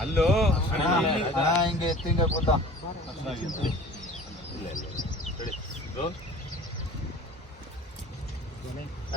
ಅಲ್ಲೋ ಹಿಂಗೆ ಎತ್ತಿ ಹಿಂಗೆ ಕೂತ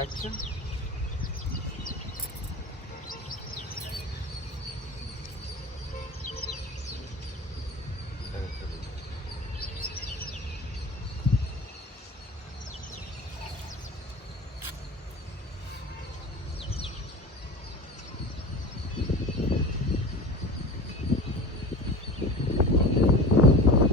ಆಕ್ಷನ್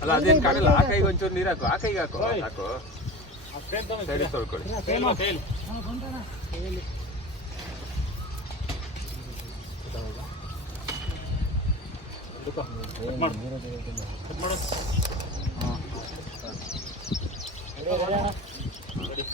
ಅಲ್ಲ ಅದೇನು ಕಾಣಲ್ಲ ಆ ಕೈಗೆ ಒಂಚೂರು ನೀರು ಹಾಕು ಆ ಕೈಗೆ ಹಾಕು ಹಾಕು ಸರಿ ತೊಳ್ಕೊಳ್ಳಿ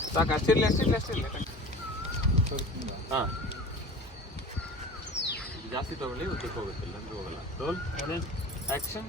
ಸಾಕು, ಅಷ್ಟಿರ್ಲಿ ಅಷ್ಟಿರ್ಲಿ ಅಷ್ಟಿರ್ಲಿ. ಹಾ. ಜಾಸ್ತಿ ತಗೊಳ್ಳಿ ಉದ್ದಕ್ಕೆ ಹೋಗುತ್ತಿಲ್ಲ ಅಂದ್ರೆ ಹೋಗಲ್ಲ. ರೋಲ್ ಆಕ್ಷನ್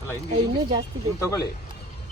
ಅಲ್ಲ ಹಿಂಗೆ ಇನ್ನೂ ಜಾಸ್ತಿ ಹಿಂಗೆ ತಗೊಳ್ಳಿ.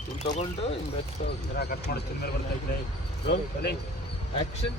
ಹಿಂಗೆ ತಗೊಂಡು ಹಿಂಗೆ ಕಟ್ ಮಾಡಿ ಆಕ್ಷನ್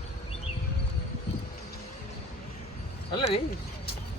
ಅಲ್ಲ ರೀ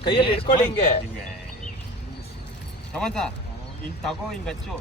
ಕೈಯಲ್ಲಿ ಇಟ್ಕೊಳ್ಳಿ ಹಿಂಗೆ. ಹಿಂಗೆ. ಸಮಂತ ಹಿಂಗೆ ತಗೋ ಹಿಂಗೆ ಹಚ್ಚು.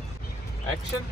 ಆಕ್ಷನ್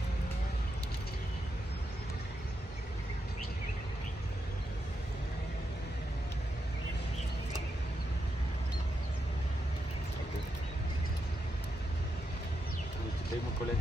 ಕೈ ಮುಕ್ಕೊಳ್ಳಿ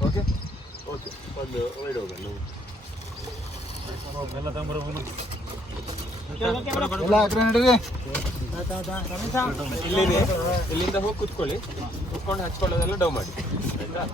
ಓಕೆ ಓಕೆ ಒಂದು ವೈಡ್ ಹೋಗೋಣ ಎಲ್ಲ ನಡೀರಿ ಇಲ್ಲಿ ಇಲ್ಲಿಂದ ಹೋಗಿ ಕುತ್ಕೊಳ್ಳಿ. ಕುತ್ಕೊಂಡು ಹಚ್ಕೊಳ್ಳೋದೆಲ್ಲ ಡೌ ಮಾಡಿ. ಆಯ್ತಾ?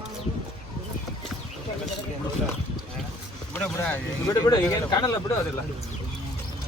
ಬಿಡ ಬಿಡ ಬಿಡು ಬಿಡು ಈಗೇನು ಕಾಣಲ್ಲ ಬಿಡು ಅದೆಲ್ಲ.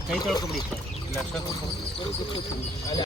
ಕೈ ತೊಳ್ಕೊಬಿಡಿ.